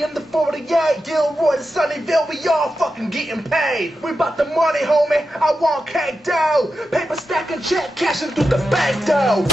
In the 48, Gilroy to Sunnyvale, we all fucking getting paid. We bout the money, homie. I want cake dough. Paper stacking check, cashing through the bank dough.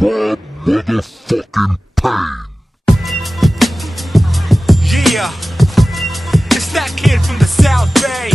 That motherfucking Payne. Yeah, it's that kid from the South Bay,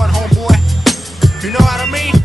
one, homeboy. You know what I mean?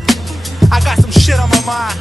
I got some shit on my mind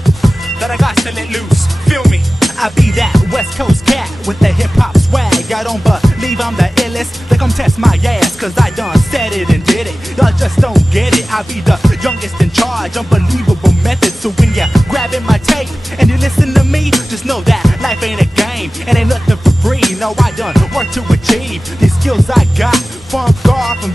that I got to let loose. Feel me? I be that West Coast cat with the hip hop swag. I don't believe I'm the illest. They come test my ass, cause I done said it and did it. Y'all just don't get it. I be the youngest in charge, unbelievable method. So when you're grabbing my tape and you listen to me, just know that life ain't a game and ain't nothing free. No, I done work to achieve these skills I got. From guard, from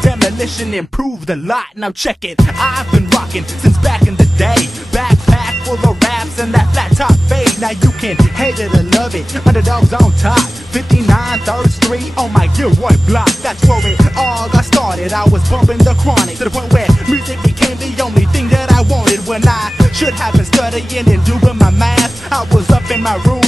demolition, improved a lot. Now check it, I've been rocking since back in the day. Backpack full of raps and that flat top fade. Now you can hate it or love it. Underdogs on top. 59 3rd Street on my Gilroy block. That's where it all got started. I was bumping the chronic to the point where music became the only thing that I wanted. When I should have been studying and doing my math, I was up in my room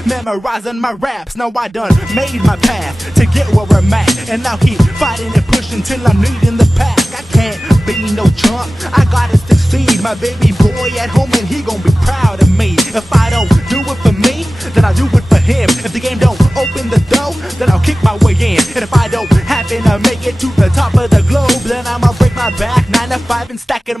memorizing my raps. Now I done made my path to get where I'm at. And I'll keep fighting and pushing till I'm leading the pack. I can't be no chump. I gotta succeed. My baby boy at home and he gon' be proud of me. If I don't do it for me, then I'll do it for him. If the game don't open the door, then I'll kick my way in. And if I don't happen to make it to the top of the globe, then I'ma break my back, nine to five, and stacking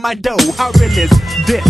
my dough. How real is this?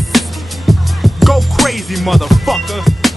Go crazy, motherfucker.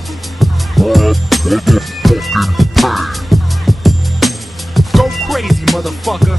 Payne. Go crazy, motherfucker.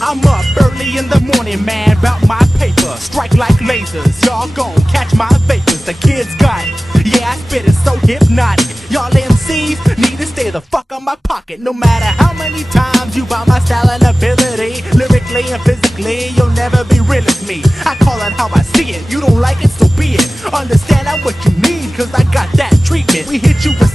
I'm up early in the morning, man, about my paper. Strike like lasers, y'all gon' catch my vapors. The kids got it. Yeah, I spit it so hypnotic. Y'all MCs need to stay the fuck on my pocket. No matter how many times you buy my style and ability, lyrically and physically, you'll never be real as me. I call it how I see it. You don't like it, so be it. Understand I'm what you need, cause I got that treatment. We hit you with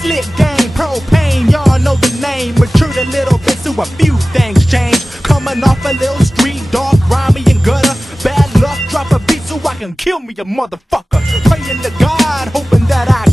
slick game, propane, y'all know the name. Matured a little bit, so a few things change. Coming off a little street, dark, grimy, and gutter. Bad luck, drop a beat so I can kill me, a motherfucker. Praying to God, hoping that I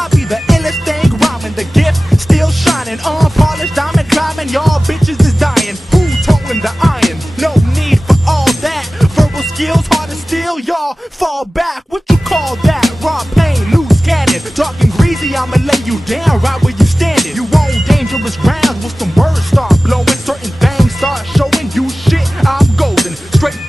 I'll be the illest thing rhyming, the gift still shining, unpolished diamond climbing. Y'all bitches is dying. Who towing the iron? No need for all that. Verbal skills hard to steal, y'all fall back. What you call that? Raw pain, loose cannon, dark and greasy. I'ma lay you down right where you standing. You want dangerous ground with some words start blowing. Certain things start showing you shit. I'm golden, straight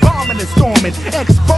bombing and storming, exposing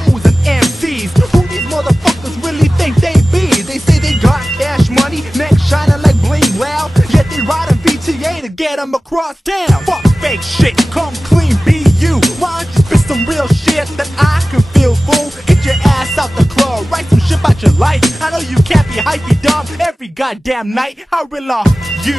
neck shining like bling loud. Yet they riding VTA to get them across town. Fuck fake shit, come clean, be you. Why don't you spit some real shit that I can feel, fool? Get your ass out the club, write some shit about your life. I know you can't be hypey dumb every goddamn night. How real are you?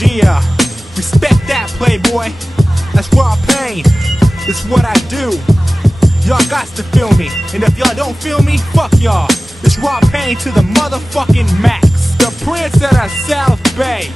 Yeah, respect that, playboy. That's raw pain. It's what I do. Y'all got to feel me. And if y'all don't feel me, fuck y'all. It's raw pain to the motherfucking max. The prince of the South Bay.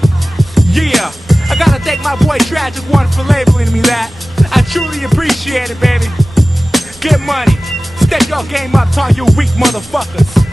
Yeah, I gotta thank my boy Tragic One for labeling me that. I truly appreciate it, baby. Get money. Step your game up to all you weak motherfuckers.